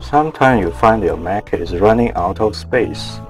Sometimes you find your Mac is running out of space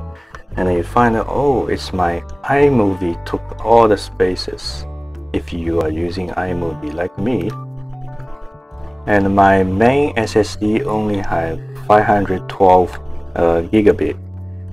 and you find out, oh, it's my iMovie took all the spaces if you are using iMovie like me. And my main SSD only have 512 uh, gigabit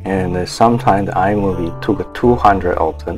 and sometimes iMovie took 200 of them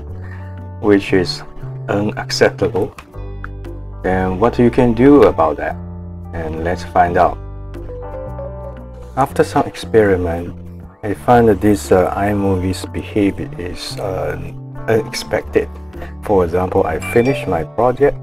which is unacceptable. And what you can do about that? And let's find out. After some experiment, I found that this uh, iMovie's behavior is uh, unexpected. For example, I finish my project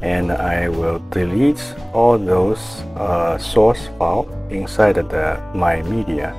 and I will delete all those uh, source file inside the my media.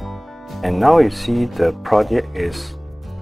And now you see the project is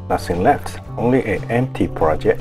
nothing left only an empty project.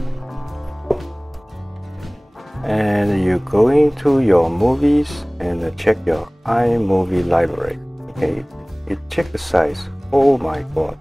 And you go into your movies and check your iMovie library okay you check the size. Oh my god.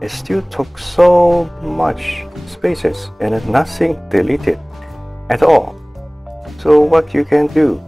It still took so much spaces and nothing deleted at all. So what you can do?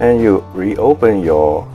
And you reopen your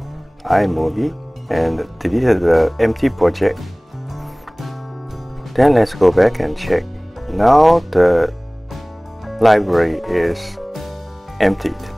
iMovie and delete the empty project. Then let's go back and check. Now the library is emptied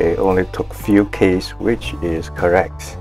okay only took few case which is correct.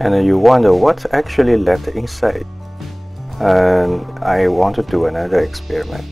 And you wonder what's actually left inside. And I want to do another experiment.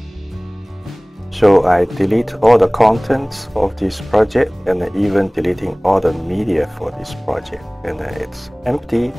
So I delete all the contents of this project and even deleting all the media for this project. And it's empty.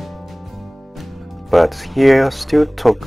But here still took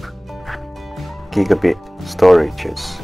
gigabit storages.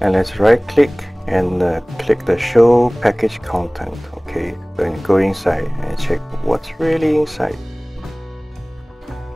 And let's right click and uh, click the show package content okay? Then go inside and check what's really inside.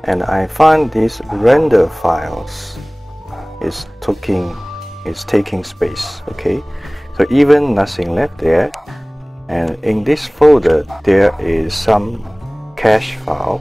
And I find these render files is taking is taking space okay? So even nothing left there. And in this folder there is some cache file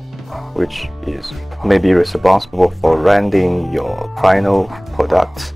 which is maybe responsible for rendering your final product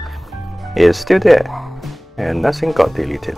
is still there and nothing got deleted.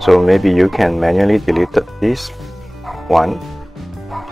So maybe you can manually delete this one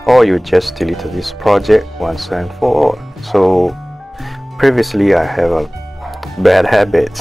or you just delete this project once and for all. So previously I have a bad habit.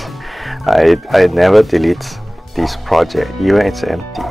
I, I never delete this project even it's empty.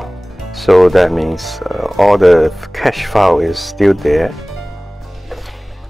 So that means uh, all the cache file is still there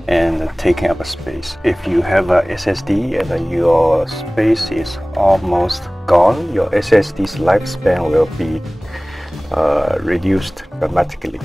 and taking up space. If you have a SSD and your space is almost gone, your SSD's lifespan will be uh, reduced dramatically.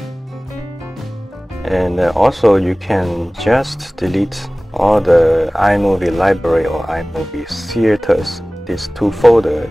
And uh, also you can just delete all the iMovie library or iMovie theaters, these two folders,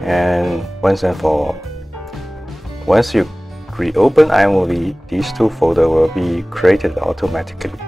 and once and for all. Once you reopen iMovie, these two folders will be created automatically.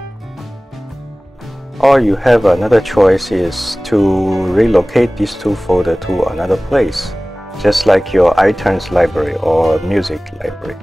Or you have another choice is to relocate these two folders to another place, just like your iTunes library or music library.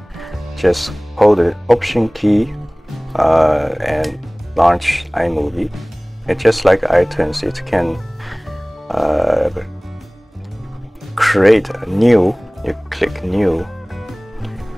Just hold the Option key uh, and launch iMovie. And just like iTunes, it can uh, create a new, you click new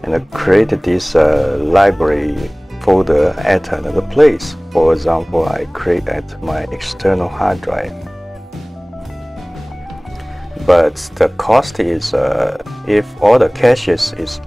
and create this uh, library folder at another place. For example, I create at my external hard drive. But the cost is uh, if all the caches is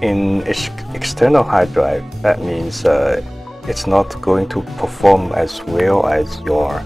in ex external hard drive, that means uh, it's not going to perform as well as your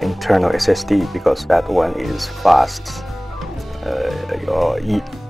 internal SSD because that one is fast. Uh, your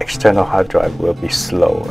external hard drive will be slow.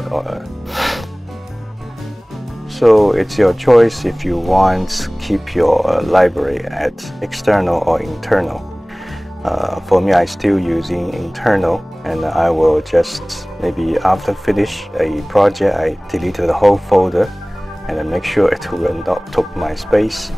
So it's your choice if you want to keep your uh, library at external or internal. Uh, for me, I still using internal and I will just maybe after finish a project, I delete the whole folder and make sure it will not take my space.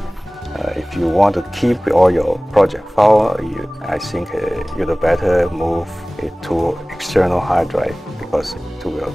Uh, if you want to keep all your project file, you, I think uh, you'd better move it to external hard drive because it will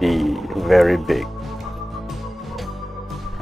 be very big.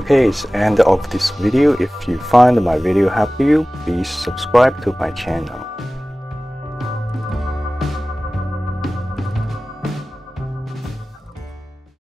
Okay, it's end of this video. If you find my video help you, please subscribe to my channel.